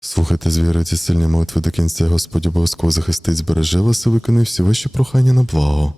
Слухайте з вірою ці сильні молитви до кінця, Господь обов'язково захистить, збереже вас і виконає всі ваші прохання на благо.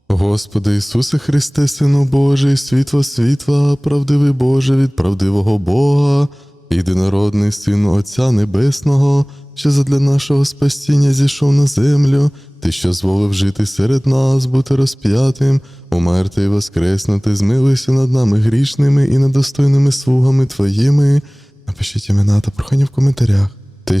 Господи Ісусе Христе, Сину Божий, світло світла, правдивий Боже від правдивого Бога, єдинородний Син Отця Небесного, що задля нашого спасіння зійшов на землю, ти, що зволив жити серед нас, бути розп'ятим, умерти і воскреснути, змилуйся над нами грішними і недостойними слугами Твоїми. Напишіть імена та прохання в коментарях. Ти,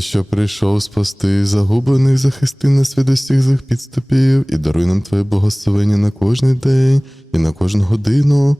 що прийшов спасти загублених, захисти нас від усіх злих підступів і даруй нам Твоє благословення на кожний день і на кожну годину.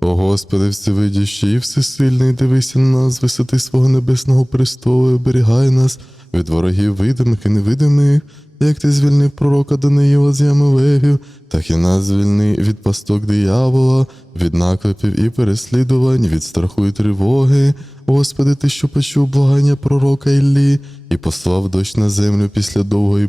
О Господи, всевидящий і всесильний, дивися на нас висоти свого небесного престолу оберігай нас від ворогів видимих і невидимих, як ти звільнив пророка Даниїла з ями левів, так і нас звільни від пасток диявола, від наклепів і переслідувань, від страху і тривоги. Господи, ти що почув благання пророка Іллі і послав дощ на землю після довгої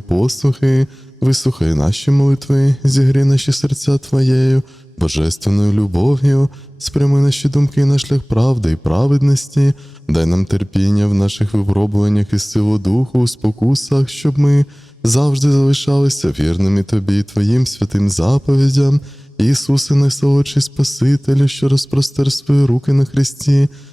посухи, вислухай наші молитви, зігрій наші серця Твоєю, божественною любов'ю, спрямуй наші думки на шлях правди і праведності, дай нам терпіння в наших випробуваннях і силу духу, у спокусах, щоб ми завжди залишалися вірними Тобі і Твоїм святим заповідям. Ісусе, найсолодший Спасителю, що розпростер свої руки на Христі,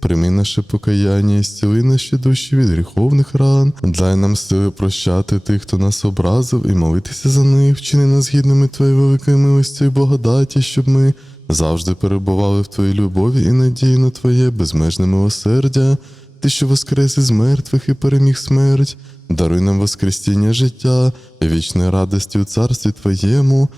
прийми наше покаяння і зціли наші душі від гріховних ран, дай нам сили прощати тих, хто нас образив, і молитися за них, вчини нас гідними Твоєї великої милості і благодаті, щоб ми завжди перебували в Твоїй любові і надії на Твоє безмежне милосердя. Ти, що воскрес із мертвих і переміг смерть, даруй нам воскресіння життя вічної радості у царстві Твоєму,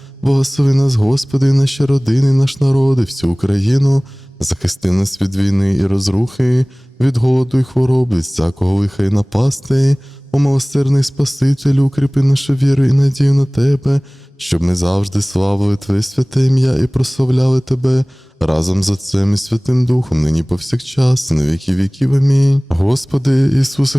благослови нас, Господи, наші родини, наш народ, і всю Україну, захисти нас від війни і розрухи, від голоду і хвороб, від всякого лиха і напасти. О милосердний Спасителю, укріпи нашу віру і надію на Тебе, щоб ми завжди славили Твоє святе ім'я і прославляли Тебе разом з Отцем і Святим Духом, нині повсякчас, і на віки віків. Амінь. Господи Ісусе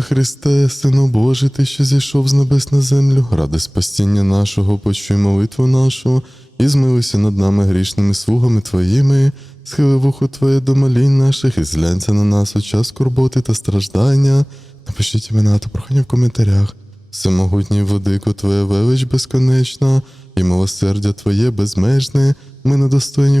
Христе, Сину Божий, Ти, що зійшов з небес на землю, ради спасіння нашого, почуй молитву нашу, і змилуйся над нами грішними слугами Твоїми, схили вухо Твоє до молінь наших, і зглянься на нас у час скорботи та страждання. Напишіть імена та прохання в коментарях. Всемогутній владико Твоя велич безконечна, і милосердя Твоє безмежне. Ми недостойні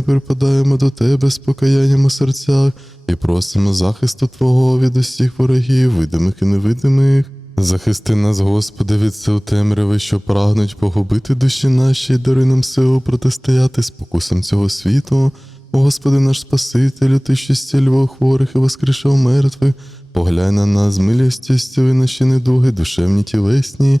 припадаємо до Тебе з покаянням у серцях і просимо захисту Твого від усіх ворогів, видимих і невидимих. Захисти нас, Господи, від сил темряви, що прагнуть погубити душі наші, і даруй нам силу протистояти спокусам цього світу. Господи наш Спасителю, Ти, що зцілював хворих і воскрешав мертвих, поглянь на нас з милістю, зціли наші недуги, душевні тілесні,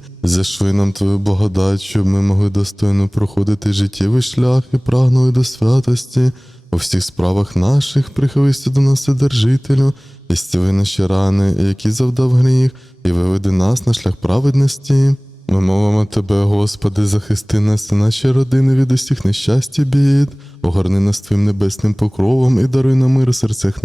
зашли нам Твою благодать, щоб ми могли достойно проходити життєвий шлях і прагнули до святості. У всіх справах наших прихилися до нас, Вседержителю, і зціли наші рани, які завдав гріх, і виведи нас на шлях праведності. Ми молимо Тебе, Господи, захисти нас і наші родини від усіх нещасть і бід, огорни нас Твоїм небесним покровом і даруй нам мир у серцях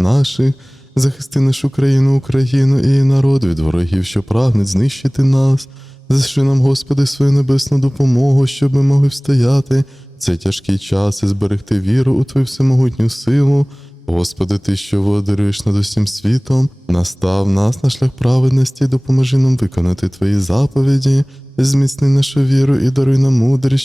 наших, захисти нашу країну, Україну і народ від ворогів, що прагнуть знищити нас. Зашли нам, Господи, свою небесну допомогу, щоб ми могли встояти в цей тяжкий час і зберегти віру у Твою всемогутню силу. Господи, Ти, що володарюєш над усім світом, настав нас на шлях праведності, допоможи нам виконати Твої заповіді, зміцни нашу віру і даруй нам мудрість,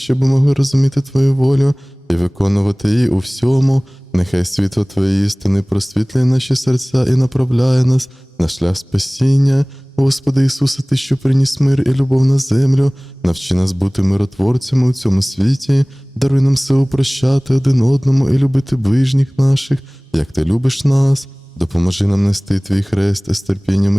щоб могли розуміти Твою волю і виконувати її у всьому. Нехай світло Твоєї істини просвітлює наші серця і направляє нас на шлях спасіння. Господи Ісусе, Ти, що приніс мир і любов на землю, навчи нас бути миротворцями у цьому світі, даруй нам силу прощати один одному і любити ближніх наших, як Ти любиш нас. Допоможи нам нести твій хрест з терпінням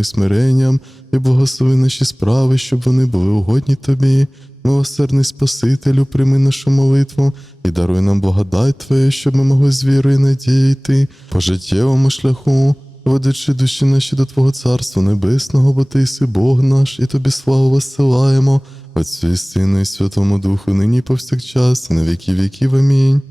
і смиренням, і благослови наші справи, щоб вони були угодні тобі. Милосердний Спасителю, прийми нашу молитву і даруй нам благодать Твою, щоб ми могли з вірою надіяти по життєвому шляху, ведучи душі наші до Твого Царства Небесного, бо Ти єси Бог наш, і тобі славу висилаємо. Отцю і Сину і Святому Духу, нині повсякчас, і на віки віків. Амінь.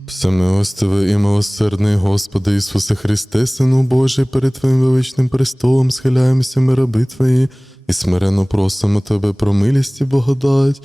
Всемилостивий і милосердний Господи Ісусе Христе, Сину Божий, перед Твоїм величним престолом схиляємося ми раби Твої, і смиренно просимо Тебе про милість і благодать,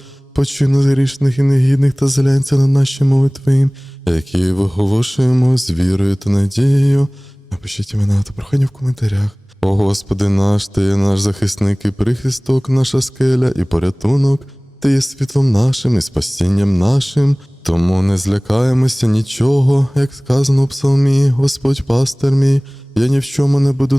нас грішних і негідних та зглянься на наші молитви, які виголошуємо з вірою та надією. Напишіть імена та прохання в коментарях. О Господи наш, Ти є наш захисник і прихисток, наша скеля і порятунок, Ти є світлом нашим і спасінням нашим. Тому не злякаємося нічого, як сказано в псалмі, Господь пастир мій, я ні в чому не буду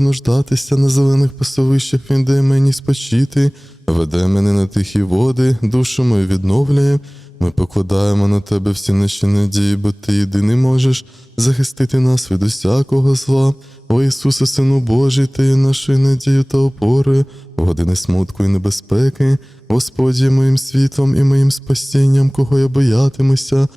нуждатися на зелених пасовищах, він дає мені спочити, веде мене на тихі води, душу мою відновлює. Ми покладаємо на тебе всі наші надії, бо ти єдиний можеш захистити нас від усякого зла. О Ісусе, Сину Божий, ти є нашою надією та опорою, в години смутку і небезпеки. Господь є моїм світлом і моїм спасінням, кого я боятимуся.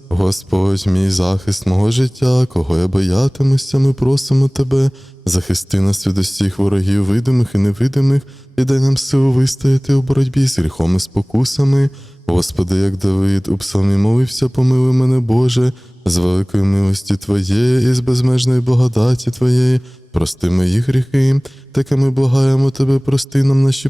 Господь, мій захист мого життя, кого я боятимуся, ми просимо тебе. Захисти нас від усіх ворогів, видимих і невидимих, і дай нам силу вистояти у боротьбі з гріхом і спокусами. Господи, як Давид у псалмі молився, помилуй мене, Боже, з великої милості Твоєї і з безмежної благодаті Твоєї, прости мої гріхи, таке ми благаємо Тебе, прости нам наші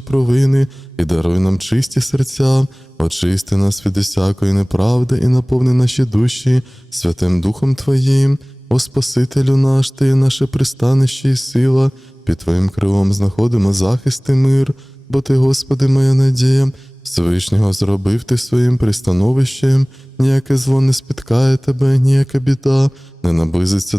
провини і даруй нам чисті серця, очисти нас від усякої неправди і наповни наші душі Святим Духом Твоїм. О Спасителю наш, Ти наше пристанище і сила, під Твоїм крилом знаходимо захист і мир, бо Ти, Господи, моя надія, Всевишнього зробив ти своїм пристановищем, ніяке зло не спіткає тебе, ніяка біда, не наблизиться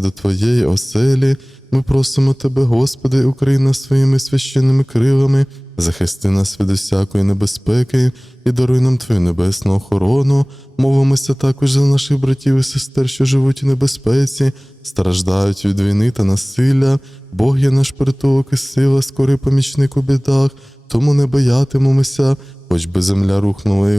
до твоєї оселі. Ми просимо тебе, Господи, укрий нас своїми священними крилами, захисти нас від усякої небезпеки і даруй нам Твою небесну охорону. Мовимося також за наших братів і сестер, що живуть у небезпеці, страждають від війни та насилля. Бог є наш притулок і сила, скорий помічник у бідах, тому не боятимемося, хоч би земля рухнула і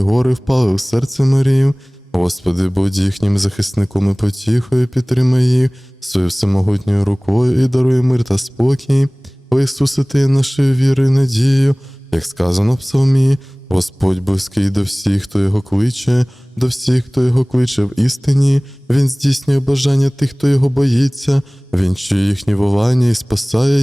гори впали у серце Марію. Господи, будь їхнім захисником і потіхою, підтримай їх своєю всемогутньою рукою і даруй мир та спокій. О Ісусе, Ти нашою вірою надією, як сказано в псалмі, Господь близький до всіх, хто його кличе, до всіх, хто його кличе в істині, Він здійснює бажання тих, хто його боїться, Він чує їхні волання і спасає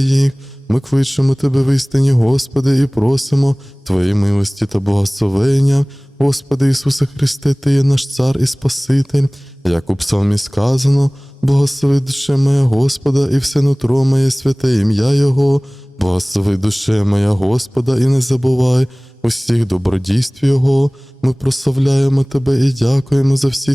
їх. Ми кличемо Тебе в істині, Господи, і просимо Твої милості та благословення. Господи Ісусе Христе, Ти є наш Цар і Спаситель, як у псалмі сказано, благослови душе моя Господа, і все нутро моє святе ім'я Його, благослови душе моя Господа, і не забувай усіх добродійств Його. Ми прославляємо Тебе і дякуємо за всі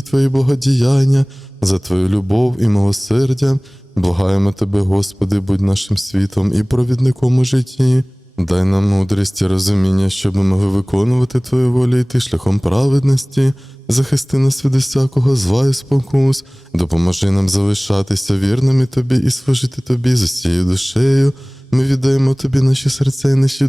Твої богодіяння, за Твою любов і милосердя. Благаємо Тебе, Господи, будь нашим світом і провідником у житті. Дай нам мудрість і розуміння, щоб ми могли виконувати Твою волю йти шляхом праведності, захисти нас від усякого зла і спокус, допоможи нам залишатися вірними Тобі і служити Тобі з усією душею. Ми віддаємо Тобі наші серця і наші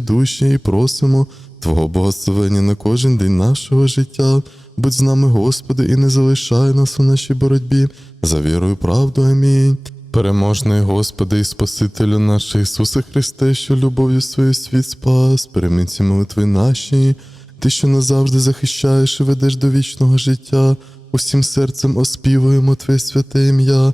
душі і просимо Твого благословення на кожен день нашого життя. Будь з нами, Господи, і не залишай нас у нашій боротьбі за вірою правду. Амінь. Переможний Господи і Спасителю наш Ісусе Христе, що любов'ю свою світ спас, ці молитви наші, Ти, що назавжди захищаєш і ведеш до вічного життя, усім серцем оспівуємо Твоє святе ім'я.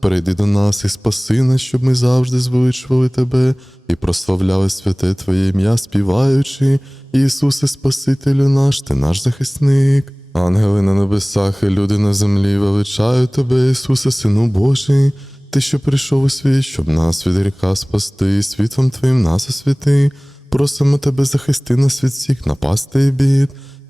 Перейди до нас і спаси нас, щоб ми завжди звеличували Тебе і прославляли святе Твоє ім'я, співаючи, Ісусе Спасителю наш, Ти наш захисник. Ангели на небесах і люди на землі величають Тебе, Ісусе, Сину Божий. Ти, що прийшов у світ, щоб нас від гріха спасти, і світлом Твоїм нас освяти. Просимо Тебе захисти нас від всіх напасти і бід.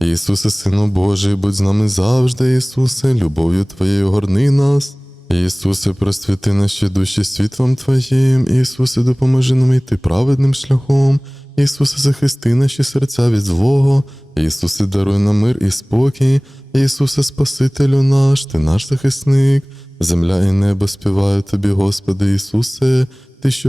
Ісусе, Сину Божий, будь з нами завжди, Ісусе, любов'ю Твоєю горни нас. Ісусе, просвіти наші душі світлом Твоїм, Ісусе, допоможи нам йти праведним шляхом. Ісусе, захисти наші серця від злого, Ісусе, даруй нам мир і спокій, Ісусе, Спасителю наш, Ти наш захисник, земля і небо співають Тобі, Господи Ісусе, Ти, що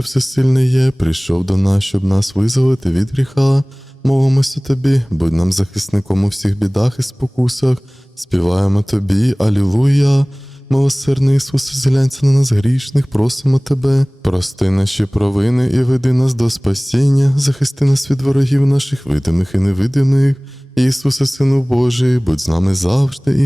всесильний є, прийшов до нас, щоб нас визволити від гріха. Молимося Тобі, будь нам захисником у всіх бідах і спокусах, співаємо Тобі, Алілуя. Милосердний Ісусе, зглянься на нас грішних, просимо Тебе, прости наші провини і веди нас до спасіння, захисти нас від ворогів наших видимих і невидимих. Ісусе, Сину Божий, будь з нами завжди,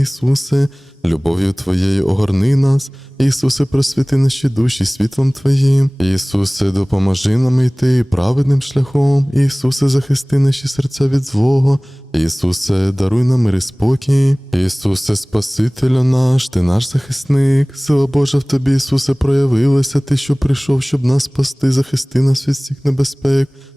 Ісусе, любов'ю Твоєю огорни нас. Ісусе, просвіти наші душі світлом Твоїм. Ісусе, допоможи нам йти праведним шляхом. Ісусе, захисти наші серця від злого. Ісусе, даруй нам мир і спокій. Ісусе, Спасителю наш, Ти наш захисник. Сила Божа в Тобі, Ісусе, проявилася. Ти, що прийшов, щоб нас спасти, захисти нас від всіх небезпек.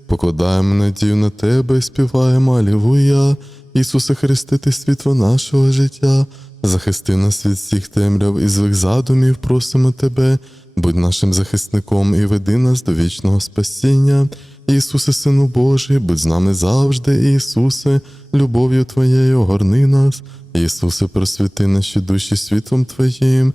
Покладаємо надію на Тебе і співаємо Алілуя. Ісусе Христе, Ти світло нашого життя. Захисти нас від всіх темряв і злих задумів, просимо Тебе, будь нашим захисником і веди нас до вічного спасіння. Ісусе, Сину Божий, будь з нами завжди, Ісусе, любов'ю Твоєю огорни нас. Ісусе, просвіти наші душі світлом Твоїм.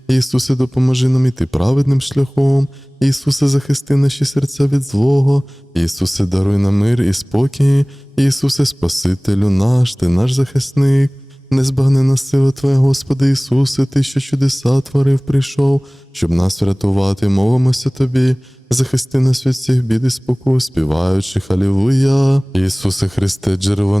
Ісусе, допоможи нам іти праведним шляхом. Ісусе, захисти наші серця від злого. Ісусе, даруй нам мир і спокій. Ісусе, Спасителю наш, Ти наш захисник. Незбагнена сила Твоя, Господи Ісусе, Ти, що чудеса творив, прийшов, щоб нас врятувати, мовимося Тобі, захисти нас від всіх бід і спокус, співаючи Халілуя. Ісусе Христе, джерело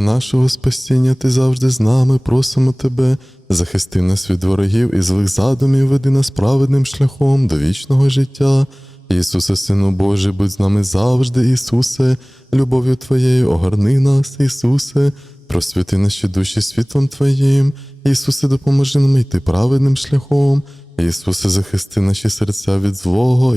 нашого спасіння, Ти завжди з нами, просимо Тебе, захисти нас від ворогів і злих задумів, веди нас праведним шляхом до вічного життя. Ісусе, Сину Божий, будь з нами завжди, Ісусе, любов'ю Твоєю огорни нас, Ісусе, просвіти наші душі світлом Твоїм, Ісусе, допоможи нам йти праведним шляхом, Ісусе, захисти наші серця від злого,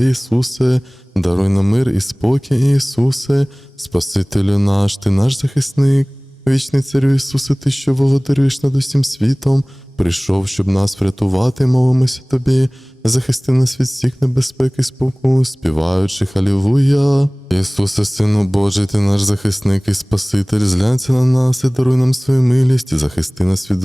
Ісусе, даруй нам мир і спокій, Ісусе, Спасителю наш, Ти наш захисник, вічний царю Ісусе, Ти, що володарюєш над усім світом, прийшов, щоб нас врятувати, молимося Тобі, захисти нас від всіх небезпек і спокус, співаючи Халілуя. Ісусе, Сину Божий, Ти наш захисник і Спаситель, зглянься на нас і даруй нам свою милість, захисти нас від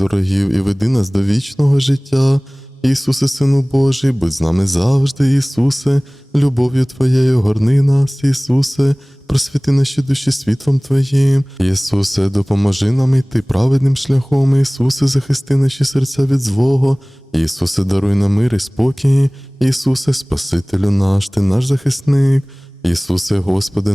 ворогів і веди нас до вічного життя. Ісусе, Сину Божий, будь з нами завжди, Ісусе, любов'ю Твоєю горни нас, Ісусе, просвіти наші душі світлом Твоїм. Ісусе, допоможи нам йти праведним шляхом, Ісусе, захисти наші серця від злого. Ісусе, даруй нам мир і спокій. Ісусе, Спасителю наш, Ти наш захисник. Ісусе, Господи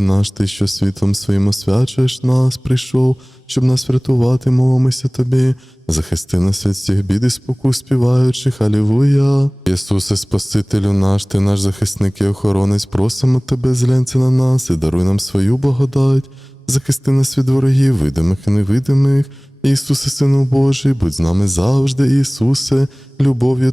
наш, Ти, що світлом своїм освячуєш нас, прийшов, щоб нас врятувати, молимося Тобі. Захисти нас від всіх бід і спокус, співаючи, Халілуя. Ісусе, Спасителю наш, Ти наш захисник і охоронець, просимо Тебе, зглянься на нас і даруй нам свою благодать. Захисти нас від ворогів, видимих і невидимих. Ісусе, Сину Божий, будь з нами завжди, Ісусе, любов'ю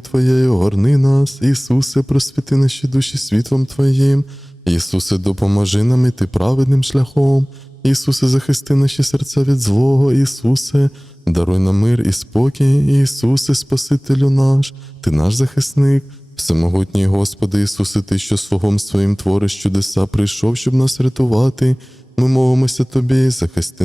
Твоєю горни нас, Ісусе, просвіти наші душі світлом Твоїм. Ісусе, допоможи нам іти праведним шляхом. Ісусе, захисти наші серця від злого, Ісусе, даруй нам мир і спокій, Ісусе, Спасителю наш, Ти наш захисник. Всемогутній Господи Ісусе, Ти, що слугом своїм твориш чудеса, прийшов, щоб нас рятувати. Ми мовимося Тобі, захисти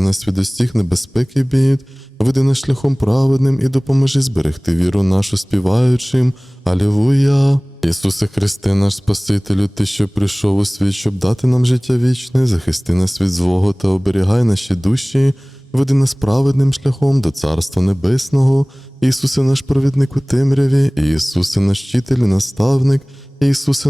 нас від усіх небезпек і бід, веди нас шляхом праведним і допоможи зберегти віру нашу співаючим. Алілуя! Ісусе Христе, наш Спасителю, Ти, що прийшов у світ, щоб дати нам життя вічне, захисти нас від злого та оберігай наші душі, веди нас праведним шляхом до Царства Небесного, Ісусе, наш провідник у темряві, Ісусе, наш вчитель і наставник, Ісусе,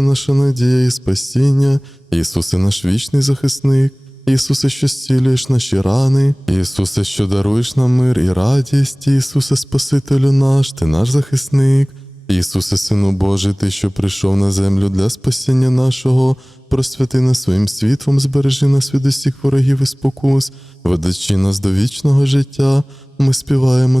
наша надія і спасіння, Ісусе, наш вічний захисник. Ісусе, що зцілюєш наші рани, Ісусе, що даруєш нам мир і радість, Ісусе, Спасителю наш, Ти наш захисник. Ісусе, Сину Божий, Ти, що прийшов на землю для спасіння нашого, просвяти нас своїм світлом, збережи нас від усіх ворогів і спокус, ведучи нас до вічного життя. Ми співаємо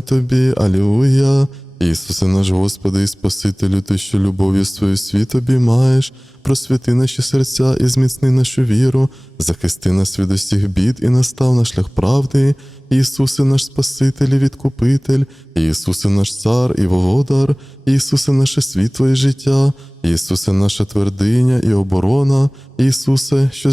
Тобі, Алілуя. Ісусе, наш Господи і Спасителю, Ти, що любов'ю свою світ обіймаєш, просвяти наші серця і зміцни нашу віру, захисти нас від усіх бід і настав на шлях правди. Ісусе, наш Спаситель і Відкупитель, Ісусе, наш Цар і Володар, Ісусе, наше світло і життя, Ісусе, наша твердиня і оборона, Ісусе, що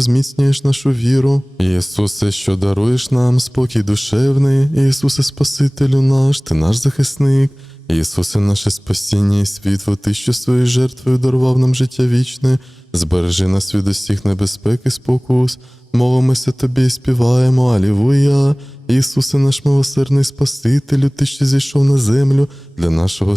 зміцнюєш нашу віру, Ісусе, що даруєш нам спокій душевний, Ісусе, Спасителю наш, Ти наш захисник. Ісусе, наше спасіння і світло, Ти, що своєю жертвою дарував нам життя вічне, збережи нас від усіх небезпек і спокус, молимося Тобі і співаємо, Алілуя. Ісусе, наш милосердний Спасителю, Ти, що зійшов на землю для нашого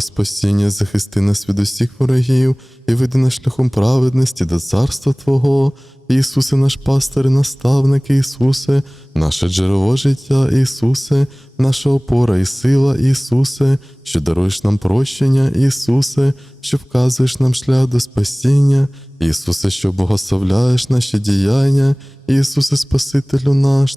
спасіння, захисти нас від усіх ворогів і веди нас шляхом праведності до царства Твого. Ісусе, наш пастир, наставник, Ісусе, наше джерело життя, Ісусе, наша опора і сила, Ісусе, що даруєш нам прощення, Ісусе, що вказуєш нам шлях до спасіння, Ісусе, що богословляєш наші діяння, Ісусе, Спасителю наш,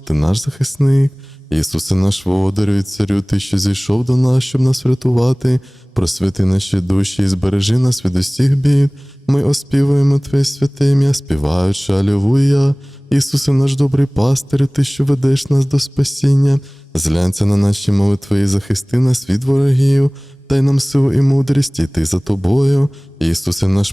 Ти наш захисник. Ісусе наш володарю і царю, Ти, що зійшов до нас, щоб нас врятувати, просвіти наші душі і збережи нас від усіх бід. Ми оспівуємо Твоє святе ім'я, співаючи Алілуя. Ісусе, наш добрий пастир, Ти, що ведеш нас до спасіння, зглянься на наші молитви і захисти нас від ворогів, дай нам силу і мудрість йти за тобою. Ісусе, наш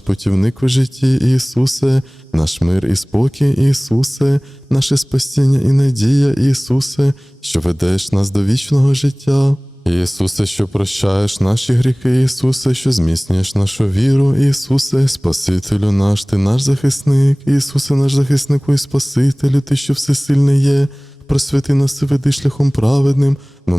путівник у житті, Ісусе, наш мир і спокій, Ісусе, наше спасіння і надія, Ісусе, що ведеш нас до вічного життя. Ісусе, що прощаєш наші гріхи, Ісусе, що зміцнюєш нашу віру, Ісусе, Спасителю наш, Ти наш захисник, Ісусе, наш захиснику і Спасителю, Ти, що всесильний є, просвяти нас і веди шляхом праведним. Ми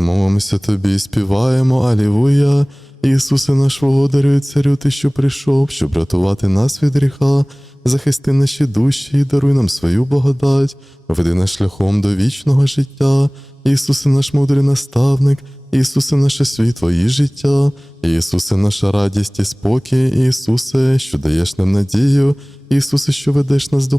молимося Тобі і співаємо, Алілуя. Ісусе, наш володарю і царю, Ти, що прийшов, щоб рятувати нас від гріха, захисти наші душі і даруй нам свою благодать, веди нас шляхом до вічного життя. Ісусе, наш мудрий наставник, Ісусе, наше світло і життя, Ісусе, наша радість і спокій, Ісусе, що даєш нам надію, Ісусе, що ведеш нас до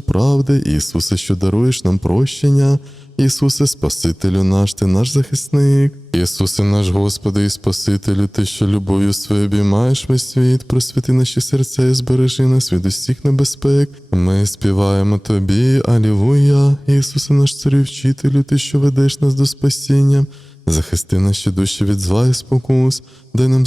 правди, Ісусе, що даруєш нам прощення, Ісусе, Спасителю наш, Ти наш захисник, Ісусе, наш Господи і Спасителю, Ти, що любов'ю своєю обіймаєш весь світ, просвіти наші серця і збережи нас від усіх небезпек. Ми співаємо Тобі, Алілуя, Ісусе, наш царю вчителю, Ти, що ведеш нас до спасіння. Захисти наші душі від зла і спокус, дай нам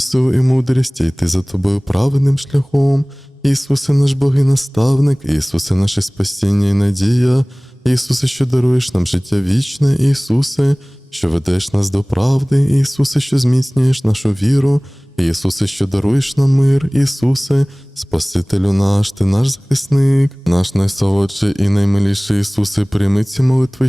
силу і мудрість йти за тобою праведним шляхом. Ісусе, наш Бог і наставник, Ісусе, наше спасіння і надія, Ісусе, що даруєш нам життя вічне, Ісусе, що ведеш нас до правди, Ісусе, що зміцнюєш нашу віру, Ісусе, що даруєш нам мир, Ісусе, Спасителю наш, Ти наш захисник, наш найсолодший і наймиліший. Ісусе, прийми ці молитви,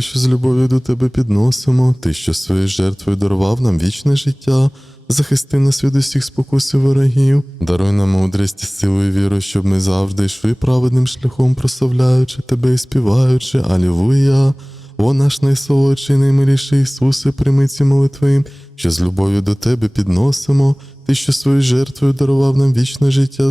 що з любов'ю до Тебе підносимо, Ти, що своєю жертвою дарував нам вічне життя. Захисти нас від усіх спокусів ворогів, даруй нам мудрість, силу і віру, щоб ми завжди йшли праведним шляхом, прославляючи тебе і співаючи, Алілуя. О наш найсолодший, наймиліший Ісусе, прийми ці молитви, що з любов'ю до Тебе підносимо. Ти, що своєю жертвою дарував нам вічне життя,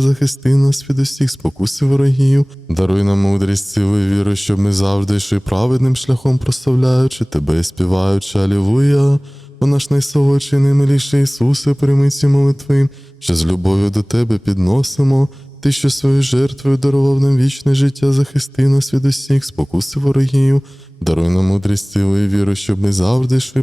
захисти нас від усіх спокусів ворогів, даруй нам мудрість, силу і віру, щоб ми завжди йшли праведним шляхом, прославляючи тебе співаючи, Алілуя. О наш найсолодший, наймиліший Ісусе, прийми ці молитви, що з любов'ю до Тебе підносимо. Ти, що своєю жертвою дарував нам вічне життя, захисти нас від усіх спокусів ворогів, даруй нам мудрість, і віру, щоб ми завжди йшли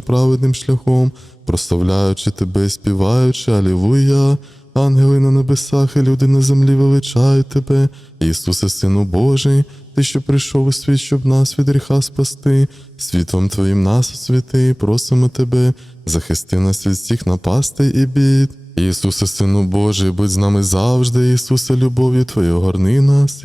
праведним шляхом, прославляючи тебе, співаючи, Алілуя. Ангели на небесах і люди на землі величають тебе, Ісусе, Сину Божий, Ти, що прийшов у світ, щоб нас від гріха спасти, світлом Твоїм нас освяти, просимо Тебе, захисти нас від всіх напастей і бід. Ісусе, Сину Божий, будь з нами завжди, Ісусе, любов'ю Твоєю горни нас,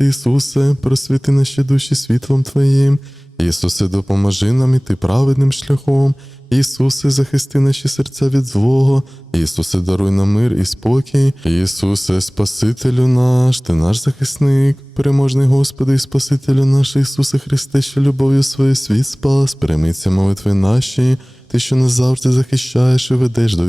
Ісусе, просвіти наші душі світлом Твоїм, Ісусе, допоможи нам іти праведним шляхом. Ісусе, захисти наші серця від злого, Ісусе, даруй нам мир і спокій, Ісусе, Спасителю наш, Ти наш захисник, переможний Господи і Спасителю наш, Ісусе Христе, що любов'ю своєю світ спас, прийми молитви наші, Ти, що нас завжди захищаєш і ведеш до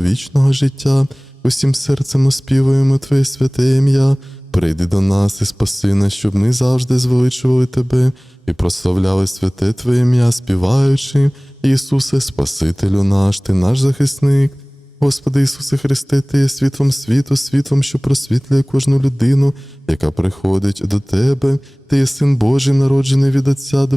вічного життя, усім серцем оспівуємо Твоє святе ім'я. Прийди до нас і спаси нас, щоб ми завжди звеличували Тебе і прославляли святе Твоє ім'я, співаючи, Ісусе, Спасителю наш, Ти наш захисник. Господи Ісусе Христе, Ти є світлом світу, світлом, що просвітлює кожну людину, яка приходить до Тебе. Ти є Син Божий, народжений від Отця до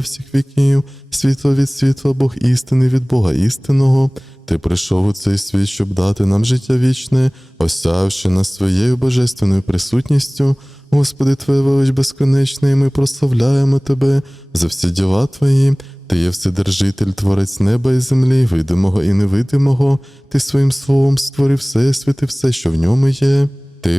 всіх віків, світло від світла, Бог істини від Бога істинного. Ти прийшов у цей світ, щоб дати нам життя вічне, осявши нас своєю божественною присутністю. Господи, Твоя велич безконечна, і ми прославляємо Тебе за всі діла Твої. Ти є Вседержитель, Творець неба і землі, видимого і невидимого. Ти своїм словом створив всесвіт і все, що в ньому є. Ти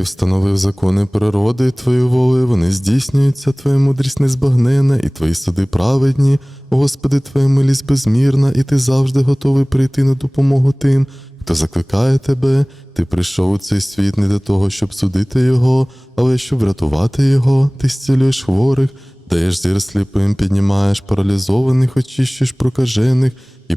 встановив закони природи, і Твою волею вони здійснюються, Твоя мудрість незбагнена, і Твої суди праведні. Господи, Твоя милість безмірна, і Ти завжди готовий прийти на допомогу тим, хто закликає Тебе. Ти прийшов у цей світ не для того, щоб судити його, але щоб врятувати його. Ти зцілюєш хворих, даєш зір сліпим, піднімаєш паралізованих, очищуєш прокажених і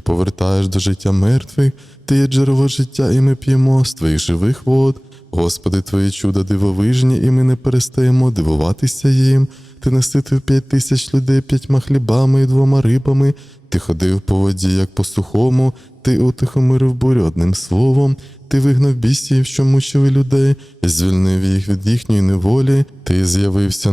повертаєш до життя мертвих. Ти є джерело життя, і ми п'ємо з твоїх живих вод. Господи, твої чуда дивовижні, і ми не перестаємо дивуватися їм. Ти наситив п'ять тисяч людей п'ятьма хлібами і двома рибами. Ти ходив по воді, як по сухому, ти утихомирив бурю одним словом. Ти вигнав бісів, що мучили людей, звільнив їх від їхньої неволі. Ти з'явився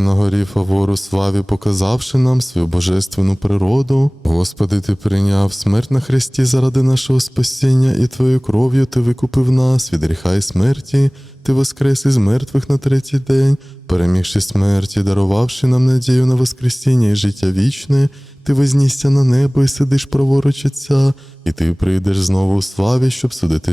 на горі фавору славі, показавши нам свою божественну природу. Господи, ти прийняв смерть на хресті заради нашого спасіння, і твоєю кров'ю ти викупив нас від гріха і смерті. Ти воскрес із мертвих на третій день, перемігши смерті, дарувавши нам надію на воскресіння і життя вічне. Ти вознісся на небо і сидиш праворуч Отця, і ти прийдеш знову у славі, щоб судити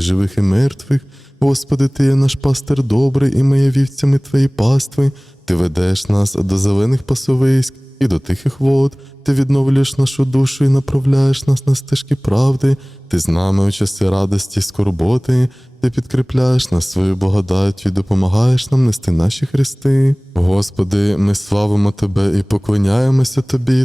живих і мертвих. Господи, ти є наш пастир добрий, і ми є вівцями твої пастви. Ти ведеш нас до зелених пасовиськ і до тихих вод. Ти відновлюєш нашу душу і направляєш нас на стежки правди. Ти з нами у часи радості й скорботи. Ти підкріпляєш нас своєю благодаттю і допомагаєш нам нести наші хрести. Господи, ми славимо Тебе і поклоняємося Тобі.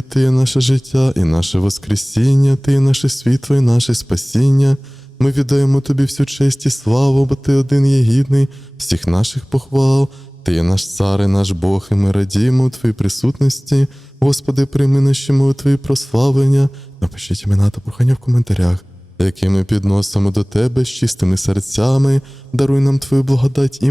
Ти є наше життя і наше Воскресіння, Ти є наше світло і наше спасіння. Ми віддаємо Тобі всю честь і славу, бо Ти один є гідний всіх наших похвал. Ти наш цар і наш Бог, і ми радіємо у Твоїй присутності. Господи, прийми наші молитви і прославлення. Напишіть імена та прохання в коментарях, які ми підносимо до Тебе з чистими серцями. Даруй нам Твою благодать і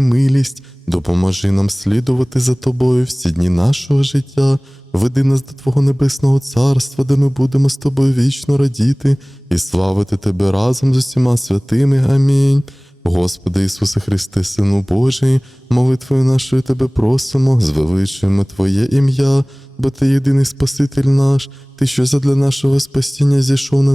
милість, допоможи нам слідувати за Тобою всі дні нашого життя. Веди нас до Твого небесного царства, де ми будемо з тобою вічно радіти і славити Тебе разом з усіма святими. Амінь. Господи Ісусе Христе, Сину Божий, молитвою нашою Тебе просимо, звеличуємо Твоє ім'я, бо Ти єдиний Спаситель наш, Ти, що задля нашого спасіння зійшов на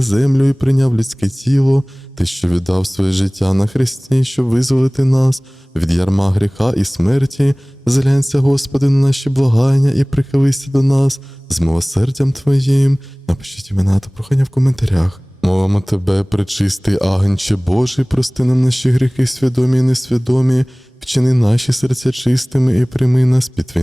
землю і прийняв людське тіло, Ти, що віддав своє життя на хресті, щоб визволити нас від ярма гріха і смерті. Зглянься, Господи, на наші благання і прихилися до нас з милосердям Твоїм. Напишіть імена та прохання в коментарях. Мовимо тебе, пречистий агнче Божий, прости нам наші гріхи, свідомі і несвідомі, вчини наші серця чистими і прийми нас під твій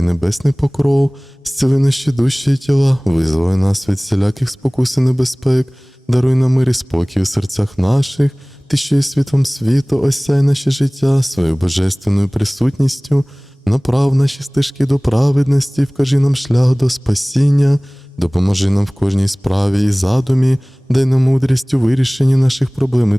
небесний покров, зціли наші душі і тіла, визволи нас від всіляких спокус і небезпек, даруй нам мир і спокій у серцях наших, ти, що є світом світу, осяй наше життя своєю божественною присутністю, направ наші стежки до праведності, вкажи нам шлях до спасіння. Допоможи нам в кожній справі і задумі, дай нам мудрість у вирішенні наших проблем і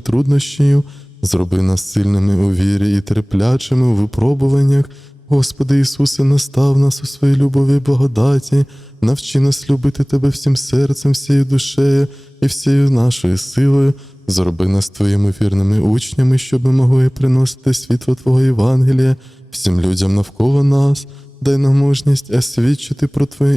труднощів, зроби нас сильними у вірі і терплячими у випробуваннях. Господи Ісусе, настав нас у своїй любові благодаті, навчи нас любити Тебе всім серцем, всією душею і всією нашою силою. Зроби нас Твоїми вірними учнями, щоб ми могли приносити світло Твого Євангелія всім людям навколо нас. Дай нам мужність освідчити про Твою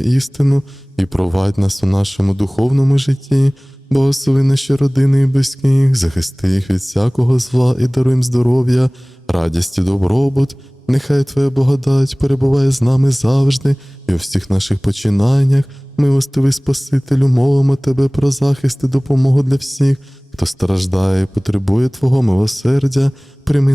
істину і провадь нас у нашому духовному житті, благослови наші родини і близьких, захисти їх від всякого зла і даруй їм здоров'я, радість і добробут. Нехай Твоя благодать перебуває з нами завжди і у всіх наших починаннях. Милостивий Спасителю, молимо Тебе про захист і допомогу для всіх, хто страждає потребує Твого милосердя. Прийми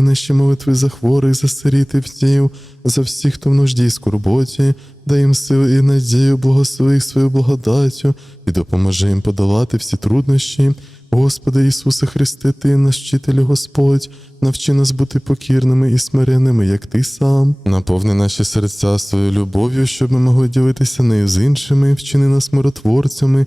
наші молитви за хворих, за сиріт і за всіх, хто в нужді і скорботі, дай їм сили і надію, благослови їх свою благодаттю і допоможи їм подолати всі труднощі. Господи Ісусе Христе, Ти наш вчитель Господь, навчи нас бути покірними і смиренними, як Ти сам. Наповни наші серця своєю любов'ю, щоб ми могли ділитися нею з іншими, вчини нас миротворцями,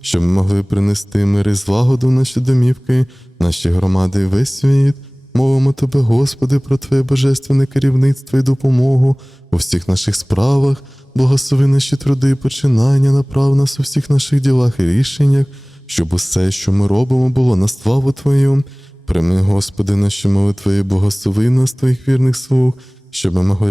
щоб ми могли принести мир і злагоду в наші домівки, наші громади і весь світ. Мовимо Тебе, Господи, про Твоє божественне керівництво і допомогу у всіх наших справах, благослови наші труди і починання, направ нас у всіх наших ділах і рішеннях, щоб усе, що ми робимо, було на славу Твою. Прийми, Господи, наші молитви і благослови нас, Твоїх вірних слуг, щоб ми могли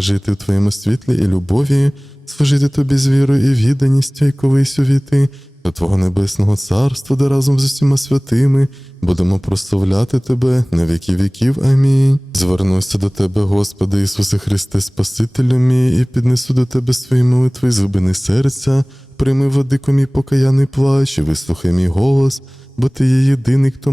жити в Твоєму світлі і любові, служити Тобі з вірою і відданістю, і колись увійти до Твого небесного царства, де разом з усіма святими будемо прославляти Тебе на віки віків. Амінь. Звернуся до Тебе, Господи Ісусе Христе, Спасителю мій, і піднесу до Тебе свої молитви з глибини серця, прийми владико мій покаяний плач, і вислухай мій голос, бо Ти є єдиний, хто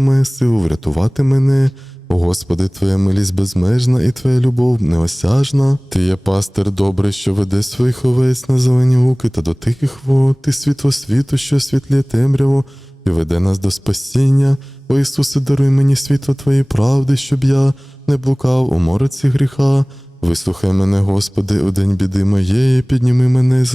має силу врятувати мене. Господи, Твоя милість безмежна і Твоя любов неосяжна. Ти є пастир добрий, що веде своїх овець на зелені луки та до тихих вод. Ти світло світу, що освітлює темряву, і веде нас до спасіння. О Ісусе, даруй мені світло Твоєї правди, щоб я не блукав у мориці гріха. Вислухай мене, Господи, у день біди моєї, підніми мене з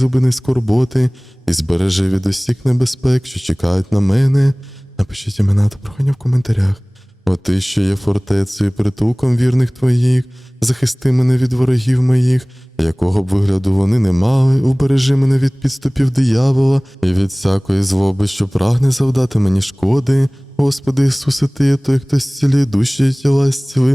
глибини скорботи і збережи від усіх небезпек, що чекають на мене. Напишіть імена та прохання в коментарях. О ти, що є фортецею притулком вірних твоїх, захисти мене від ворогів моїх, якого б вигляду вони не мали, убережи мене від підступів диявола і від всякої злоби, що прагне завдати мені шкоди. Господи Ісусе, Ти є той, хто зцілює душі і тіла, зціли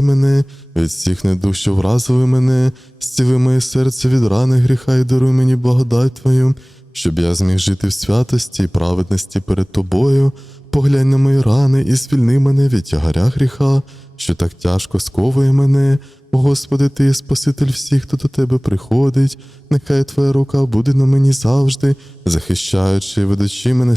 мене, від всіх недух, що вразили мене, зціли моє серце від рани гріха і даруй мені благодать Твою, щоб я зміг жити в святості і праведності перед Тобою. Поглянь на мої рани і звільни мене від тягаря гріха, що так тяжко сковує мене. Господи, Ти Спаситель всіх, хто до Тебе приходить. Нехай Твоя рука буде на мені завжди, захищаючи ведучи мене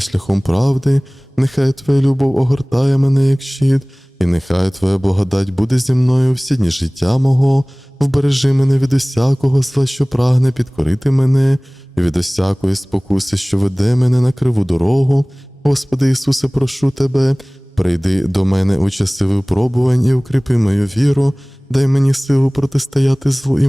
шляхом правди. Нехай Твоя любов огортає мене, як щит, і нехай Твоя благодать буде зі мною всі дні життя мого. Вбережи мене від усякого зла, що прагне підкорити мене, і від усякої спокуси, що веде мене на криву дорогу. Господи Ісусе, прошу Тебе, прийди до мене у часи випробувань і укріпи мою віру, дай мені силу протистояти злу і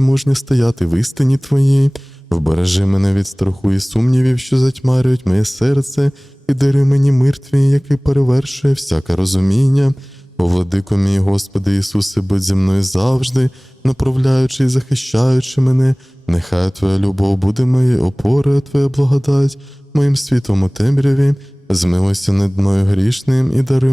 мужньо стояти в істині Твоїй. Вбережи мене від страху і сумнівів, що затьмарюють моє серце, і дари мені мир Твій, який перевершує всяке розуміння. Владико мій, Господи Ісусе, будь зі мною завжди, направляючи і захищаючи мене, нехай Твоя любов буде моєю опорою, Твоя благодать, моїм світом у темряві. Змилуйся над мною грішним і даруй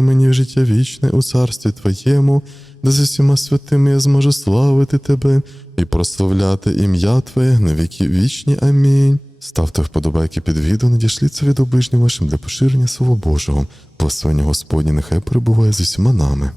мені життя вічне у царстві Твоєму, де з усіма святими я зможу славити Тебе і прославляти ім'я Твоє на віки вічні. Амінь. Ставте вподобайки під відео, надішліться від оближнім вашим для поширення Слова Божого. Благословення Господні нехай перебуває з усіма нами.